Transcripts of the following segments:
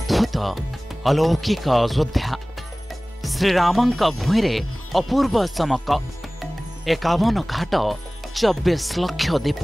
ଅଦ୍ଭୁତ ଅଲୌକିକ ଅଯୋଧ୍ୟା ଶ୍ରୀରାମଙ୍କ ଭୂଇଁରେ ଅପୂର୍ବ ଚମକ ଏକାବନ ଘାଟ ଚବିଶ ଲକ୍ଷ ଦୀପ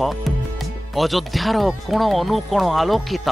ଅଯୋଧ୍ୟାର କୋଣ ଅନୁକୋଣ ଆଲୋକିତ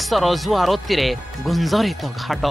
ସରଜୁ ଆରତିରେ ଗୁଞ୍ଜରିତ ଘାଟ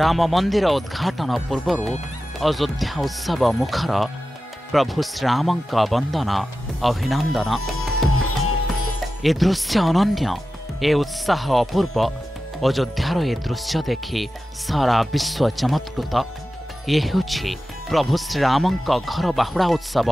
ରାମ ମନ୍ଦିର ଉଦ୍ଘାଟନ ପୂର୍ବରୁ ଅଯୋଧ୍ୟା ଉତ୍ସବ ମୁଖର ପ୍ରଭୁ ଶ୍ରୀରାମଙ୍କ ବନ୍ଦନ ଅଭିନନ୍ଦନ ଏ ଦୃଶ୍ୟ ଅନନ୍ୟ ଏ ଉତ୍ସାହ ଅପୂର୍ବ ଅଯୋଧ୍ୟାର ଏ ଦୃଶ୍ୟ ଦେଖି ସାରା ବିଶ୍ୱ ଚମତ୍କୃତ ଏ ହେଉଛି ପ୍ରଭୁ ଶ୍ରୀରାମଙ୍କ ଘର ବାହୁଡ଼ା ଉତ୍ସବ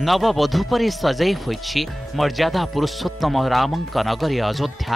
ନବବଧୂ ପରି ସଜେଇ ହୋଇଛି ମର୍ଯ୍ୟାଦା ପୁରୁଷୋତ୍ତମ ରାମଙ୍କ ନଗରୀ ଅଯୋଧ୍ୟା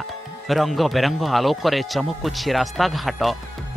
ରଙ୍ଗ ବେରଙ୍ଗ ଆଲୋକରେ ଚମକୁଛି ରାସ୍ତାଘାଟ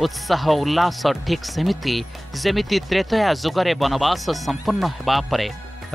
ଉତ୍ସାହ ଉଲ୍ଲାସ ଠିକ୍ ସେମିତି ଯେମିତି ତ୍ରେତୟା ଯୁଗରେ ବନବାସ ସମ୍ପୂର୍ଣ୍ଣ ହେବା ପରେ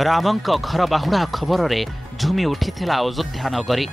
ରାମଙ୍କ ଘର ବାହୁଡ଼ା ଖବରରେ ଝୁମି ଉଠିଥିଲା ଅଯୋଧ୍ୟା ନଗରୀ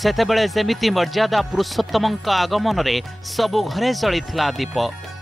ସେତେବେଳେ ଯେମିତି ମର୍ଯ୍ୟାଦା ପୁରୁଷୋତ୍ତମଙ୍କ ଆଗମନରେ ସବୁ ଘରେ ଜଳିଥିଲା ଦୀପ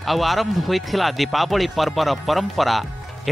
ଆଉ ଆରମ୍ଭ ହୋଇଥିଲା ଦୀପାବଳି ପର୍ବର ପରମ୍ପରା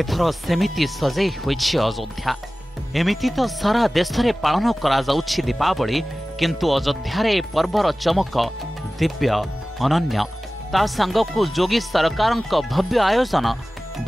ଏଥର ସେମିତି ସଜେଇ ହୋଇଛି ଅଯୋଧ୍ୟା। ଏମିତି ତ ସାରା ଦେଶରେ ପାଳନ କରାଯାଉଛି ଦୀପାବଳି କିନ୍ତୁ ଅଯୋଧ୍ୟାରେ ଏ ପର୍ବର ଚମକ ଦିବ୍ୟ ଅନନ୍ୟ। ତା ସାଙ୍ଗକୁ ଯୋଗୀ ସରକାରଙ୍କ ଭବ୍ୟ ଆୟୋଜନ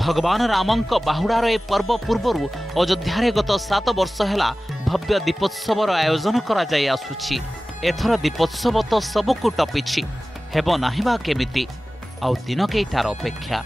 ଭଗବାନ ରାମଙ୍କ ବାହୁଡ଼ାର ଏ ପର୍ବ ପୂର୍ବରୁ ଅଯୋଧ୍ୟାରେ ଗତ ସାତ ବର୍ଷ ହେଲା ଭବ୍ୟ ଦୀପୋତ୍ସବର ଆୟୋଜନ କରାଯାଇ ଆସୁଛି। ଏଥର ଦୀପୋତ୍ସବ ତ ସବୁକୁ ଟପିଛି ହେବ ନାହିଁ ବା କେମିତି? ଆଉ ଦିନ କେଇଟାର ଅପେକ୍ଷା?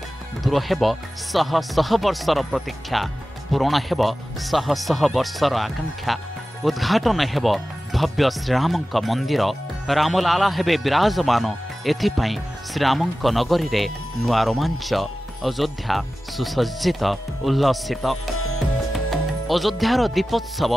ଦୂର ହେବ ଶହ ଶହ ବର୍ଷର ପ୍ରତୀକ୍ଷା ପୂରଣ ହେବ ଶହ ଶହ ବର୍ଷର ଆକାଂକ୍ଷା ଉଦ୍ଘାଟନ ହେବ ଭବ୍ୟ ଶ୍ରୀରାମଙ୍କ ମନ୍ଦିର। ରାମଲାଲା ହେବେ ବିରାଜମାନ ଏଥିପାଇଁ ଶ୍ରୀରାମଙ୍କ ନଗରୀରେ ନୂଆ ରୋମାଞ୍ଚ ଅଯୋଧ୍ୟା ସୁସଜ୍ଜିତ ଉଲ୍ଲସିତ ଅଯୋଧ୍ୟାର ଦୀପୋତ୍ସବ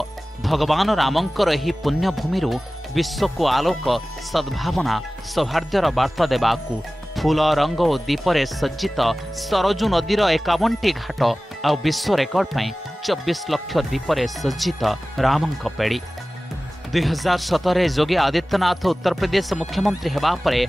ଭଗବାନ ରାମଙ୍କର ଏହି ପୁଣ୍ୟଭୂମିରୁ ବିଶ୍ୱକୁ ଆଲୋକ ସଦ୍ଭାବନା ସୌହାର୍ଦ୍ଦ୍ୟର ବାର୍ତ୍ତା ଦେବାକୁ ଫୁଲ ରଙ୍ଗ ଓ ଦୀପରେ ସଜ୍ଜିତ ସରଜୁ ନଦୀର ଏକାବନଟି ଘାଟ ଆଉ ବିଶ୍ୱ ରେକର୍ଡ ପାଇଁ ଚବିଶ ଲକ୍ଷ ଦୀପରେ ସଜ୍ଜିତ ରାମଙ୍କ ପେଡ଼ି। ଦୁଇହଜାର ସତରରେ ଯୋଗୀ ଆଦିତ୍ୟନାଥ ଉତ୍ତରପ୍ରଦେଶ ମୁଖ୍ୟମନ୍ତ୍ରୀ ହେବା ପରେ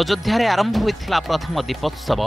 ଅଯୋଧ୍ୟାରେ ଆରମ୍ଭ ହୋଇଥିଲା ପ୍ରଥମ ଦୀପୋତ୍ସବ।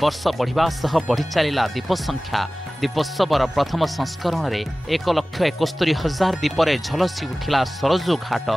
ବର୍ଷ ବଢ଼ିବା ସହ ବଢ଼ି ଚାଲିଲା ଦୀପ ସଂଖ୍ୟା ଦୀପୋତ୍ସବର ପ୍ରଥମ ସଂସ୍କରଣରେ ଏକ ଲକ୍ଷ ଏକସ୍ତରୀ ହଜାର ଦୀପରେ ଝଲସି ଉଠିଲା ସରଜୁ ଘାଟ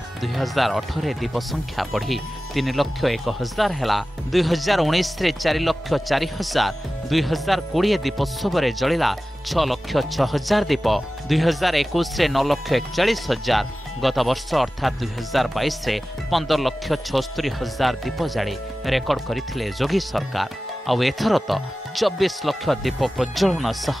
ଦୁଇହଜାର ଅଠରରେ ଦୀପ ସଂଖ୍ୟା ବଢ଼ି ତିନି ଲକ୍ଷ ଏକ ହଜାର ହେଲା ଦୁଇହଜାର ଉଣେଇଶରେ ଚାରି ଲକ୍ଷ ଚାରି ହଜାର ଦୁଇହଜାର କୋଡ଼ିଏ ଦୀପୋତ୍ସବରେ ଜଳିଲା ଛଅ ଲକ୍ଷ ଛଅ ହଜାର ଦୀପ ଦୁଇହଜାର ଏକୋଇଶରେ ନଅ ଲକ୍ଷ ଏକଚାଳିଶ ହଜାର ଗତ ବର୍ଷ ଅର୍ଥାତ୍ ଦୁଇହଜାର ବାଇଶରେ ପନ୍ଦର ଲକ୍ଷ ଛଅସ୍ତରୀ ହଜାର ଦୀପ ଜାଳି ରେକର୍ଡ କରିଥିଲେ ଯୋଗୀ ସରକାର ଆଉ ଏଥର ତ ଚବିଶ ଲକ୍ଷ ଦୀପ ପ୍ରଜ୍ୱଳନ ସହ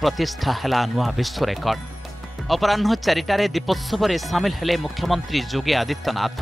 ପ୍ରତିଷ୍ଠା ହେଲା ନୂଆ ବିଶ୍ୱ ରେକର୍ଡ। ଅପରାହ୍ନ ଚାରିଟାରେ ଦୀପୋତ୍ସବରେ ସାମିଲ ହେଲେ ମୁଖ୍ୟମନ୍ତ୍ରୀ ଯୋଗୀ ଆଦିତ୍ୟନାଥ।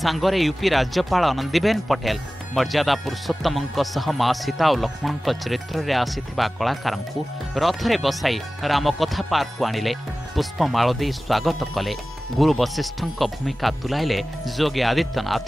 ସାଙ୍ଗରେ ୟୁପି ରାଜ୍ୟପାଳ ଆନନ୍ଦିବେନ ପଟେଲ। ମର୍ଯ୍ୟାଦା ପୁରୁଷୋତ୍ତମଙ୍କ ସହ ମା ସୀତା ଓ ଲକ୍ଷ୍ମଣଙ୍କ ଚରିତ୍ରରେ ଆସିଥିବା କଳାକାରଙ୍କୁ ରଥରେ ବସାଇ ରାମକଥା ପାର୍କକୁ ଆଣିଲେ। ପୁଷ୍ପମାଳ ଦେଇ ସ୍ୱାଗତ କଲେ। ଗୁରୁ ବଶିଷ୍ଠଙ୍କ ଭୂମିକା ତୁଲାଇଲେ ଯୋଗୀ ଆଦିତ୍ୟନାଥ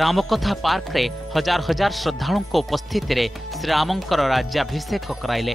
ରାମକଥା ପାର୍କରେ ହଜାର ହଜାର ଶ୍ରଦ୍ଧାଳୁଙ୍କ ଉପସ୍ଥିତିରେ ଶ୍ରୀରାମଙ୍କର ରାଜ୍ୟାଭିଷେକ କରାଇଲେ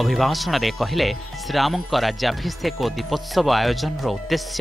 ଅଭିଭାଷଣରେ କହିଲେ ଶ୍ରୀରାମଙ୍କ ରାଜ୍ୟାଭିଷେକ ଓ ଦୀପୋତ୍ସବ ଆୟୋଜନର ଉଦ୍ଦେଶ୍ୟ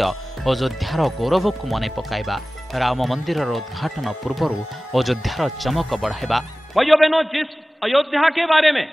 ଅଯୋଧ୍ୟାର ଗୌରବକୁ ମନେ ପକାଇବା ରାମ ମନ୍ଦିରର ଉଦ୍ଘାଟନ ପୂର୍ବରୁ ଅଯୋଧ୍ୟାର ଚମକ ବଢ଼ାଇବା भाइयों बहनों जिस अयोध्या के बारे में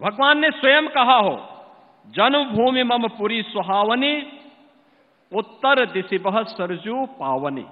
भगवान ने स्वयं कहा हो जन्मभूमि मम पुरी सुहावनी उत्तर दिशिबह सरजू पावनी।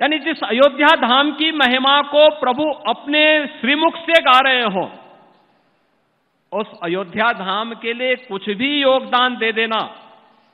यानी जिस अयोध्या धाम की महिमा को प्रभु अपने श्रीमुख से गा रहे हो, उस अयोध्या धाम के लिए कुछ भी योगदान दे देना,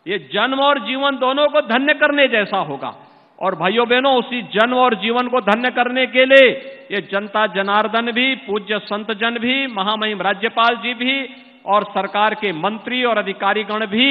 ये जन्म और जीवन दोनों को धन्य करने जैसा होगा। और भाइयों बहनों, उसी जन्म और जीवन को धन्य करने के लिए ये जनता जनार्दन भी, पूज्य संत जन भी, महामहिम राज्यपाल जी भी, और सरकार के मंत्री और अधिकारीगण भी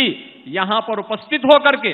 यहाँ पर उपस्थित होकर के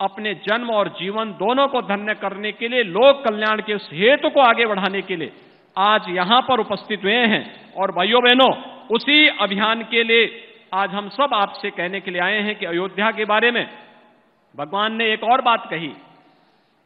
अपने जन्म और जीवन दोनों को धन्य करने के लिए, लोक कल्याण के उस हेतु को आगे बढ़ाने के लिए आज यहाँ पर उपस्थित हुए हैं। और भाइयों बहनों उसी अभियान के लिए आज हम सब आपसे कहने के लिए आए हैं कि अयोध्या के बारे में भगवान ने एक और बात कही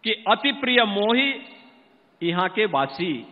कि अति प्रिय मोही यहाँ के वासी,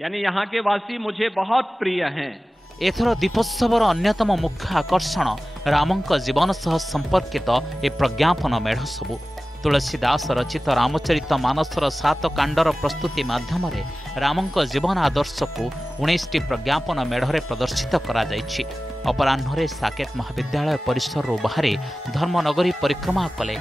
यानी यहाँ के वासी मुझे बहुत प्रिय हैं। ଏଥର ଦୀପୋତ୍ସବର ଅନ୍ୟତମ ମୁଖ୍ୟ ଆକର୍ଷଣ ରାମଙ୍କ ଜୀବନ ସହ ସମ୍ପର୍କିତ ଏ ପ୍ରଜ୍ଞାପନ ମେଢ଼ ସବୁ। ତୁଳସୀ ଦାସ ରଚିତ ରାମଚରିତ ମାନସର ସାତ କାଣ୍ଡର ପ୍ରସ୍ତୁତି ମାଧ୍ୟମରେ ରାମଙ୍କ ଜୀବନ ଆଦର୍ଶକୁ ଉଣେଇଶଟି ପ୍ରଜ୍ଞାପନ ମେଢ଼ରେ ପ୍ରଦର୍ଶିତ କରାଯାଇଛି। ଅପରାହ୍ନରେ ସାକେତ ମହାବିଦ୍ୟାଳୟ ପରିସରରୁ ବାହାରି ଧର୍ମନଗରୀ ପରିକ୍ରମା କଲେ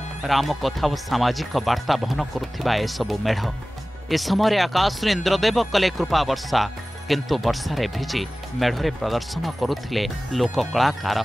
ରାମ କଥା ଓ ସାମାଜିକ ବାର୍ତ୍ତା ବହନ କରୁଥିବା ଏସବୁ ମେଢ଼। ଏ ସମୟରେ ଆକାଶରୁ ଇନ୍ଦ୍ରଦେବ କଲେ କୃପା ବର୍ଷା। କିନ୍ତୁ ବର୍ଷାରେ ଭିଜି ମେଢ଼ରେ ପ୍ରଦର୍ଶନ କରୁଥିଲେ ଲୋକ କଳାକାର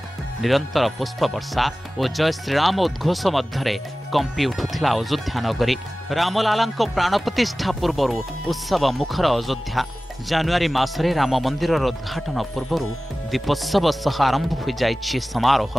ନିରନ୍ତର ପୁଷ୍ପ ବର୍ଷା ଓ ଜୟ ଶ୍ରୀରାମ ଉଦ୍ଘୋଷ ମଧ୍ୟରେ କମ୍ପି ଉଠୁଥିଲା ଅଯୋଧ୍ୟା ନଗରୀ। ରାମଲାଲାଙ୍କ ପ୍ରାଣ ପ୍ରତିଷ୍ଠା ପୂର୍ବରୁ ଉତ୍ସବ ମୁଖର ଅଯୋଧ୍ୟା। ଜାନୁଆରୀ ମାସରେ ରାମ ମନ୍ଦିରର ଉଦ୍ଘାଟନ ପୂର୍ବରୁ ଦୀପୋତ୍ସବ ସହ ଆରମ୍ଭ ହୋଇଯାଇଛି ସମାରୋହ।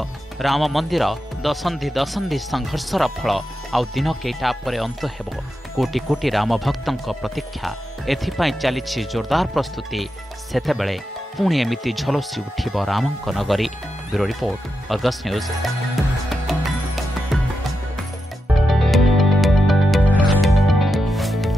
ରାମ ମନ୍ଦିର ଦଶନ୍ଧି ଦଶନ୍ଧି ସଂଘର୍ଷର ଫଳ ଆଉ ଦିନ କେଇଟା ପରେ ଅନ୍ତ ହେବ। କୋଟି କୋଟି ରାମ ଭକ୍ତଙ୍କ ପ୍ରତୀକ୍ଷା। ଏଥିପାଇଁ ଚାଲିଛି ଜୋରଦାର ପ୍ରସ୍ତୁତି। ସେତେବେଳେ ପୁଣି ଏମିତି ଝଲସି ଉଠିବ ରାମଙ୍କ ନଗରୀ। Bureau report Argus news.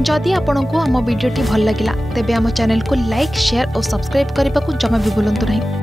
ଯଦି ଆପଣଙ୍କୁ ଆମ ଭିଡ଼ିଓଟି ଭଲ ଲାଗିଲା ତେବେ ଆମ ଚ୍ୟାନେଲକୁ ଲାଇକ୍ ସେୟାର ଓ ସବସ୍କ୍ରାଇବ୍ କରିବାକୁ ଜମା ବି ଭୁଲନ୍ତୁ ନାହିଁ।